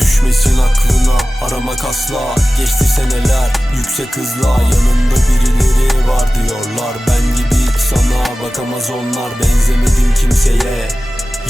Düşmesin aklına aramak asla. Geçti seneler yüksek hızla. Yanında birileri var diyorlar. Ben gibi hiç sana bakamaz onlar. Benzemedim kimseye.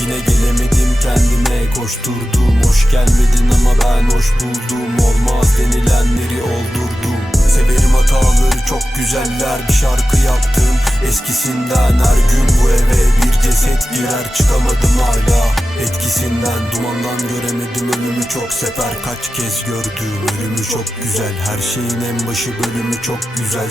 Yine gelemedim kendime. Koşturdum Hoş gelmedin ama ben hoş buldum. Olmaz denilenleri oldurdum. Severim hataları çok güzeller. Bir şarkı yaptım eskisinden Her gün bu eve bir ceset girer Çıkamadım hala. Etkisinden Dumandan göremedim ölümü çok sefer. Kaç kez gördüm ölümü çok güzel. Her şeyin en başı bölümü çok güzel.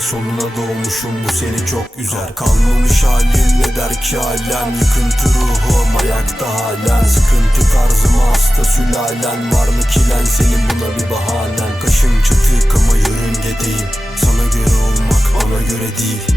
Sonuna doğmuşum bu seni çok üzer. Kalmamış halim ne der ki alem Yıkıntı ruhum ayakta halen. Sıkıntı tarzıma hasta sülalen. Var mı kilen senin buna bir bahanen Kaşım çatık ama yörüngedeyim. Sana göre olmak bana göre değil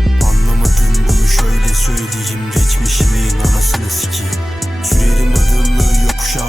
söyleyeyim Geçmişimin anasını sikeyim. Sürerim adımları yokuşa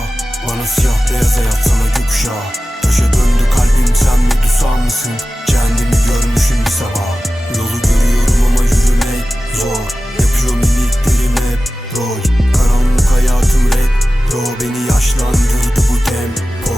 Bana siyah beyaz hayat sana gökkuşağı. Taşa döndü kalbim sen medusa mısın? Cehennemi görmüşüm bir sabah. Yolu görüyorum ama yürümek zor. Yapıyor mimiklerim hep rol. Karanlık hayatım retro. Beni yaşlandırdı bu tempo.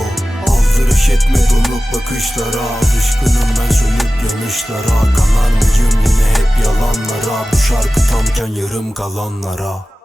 Aldırış etme donuk bakışlara. Alışkınım ben sönüp yanışlara. Kanar mıyım yine hep yalanlara. Bu şarkı tamken yarım kalanlara